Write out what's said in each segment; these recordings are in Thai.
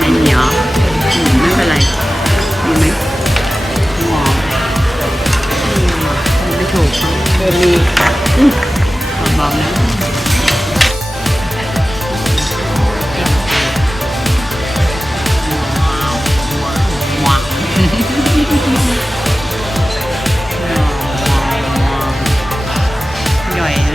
ไม่มีอ๋อไม่เป็นไรดีไหมหมอไม่ถูกเขาบมีบาๆนะ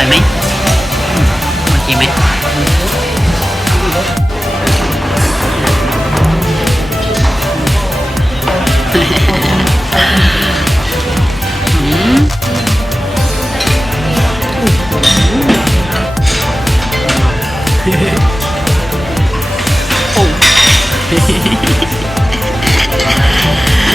ร่อยไหมโอเคไหม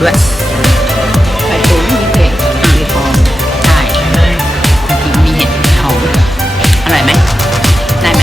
ด้วยใส่ตุ๋นมีเผ็ดมีฟองใช่จริงมีเห็ดหอมอร่อยไหมได้ไหม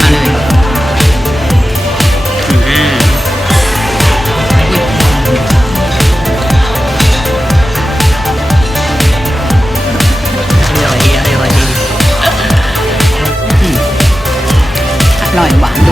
มาเลยอร่อยหวานด้วย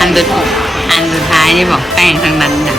อันสุดอันสุดท้ายนี่บอกแป้งทั้งนั้นนะ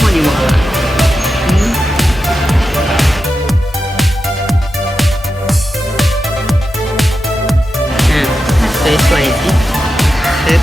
พูดดีกว่าสวยๆสิเอ๊บ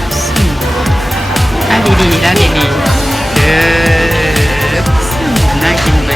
ถ้าดีๆถ้าดีๆเอ๊บน่ากินไป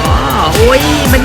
อ๋อโอ้ยมัน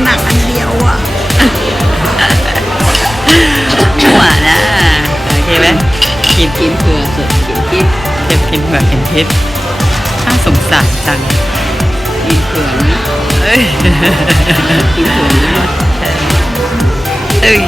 กินกินเผื่อเสร็จกินกินเก็บกินเผื่อกินพิษน่าสงสารจังกินเผื่อนะเอ้ยกินเผื่อนะเอ้ย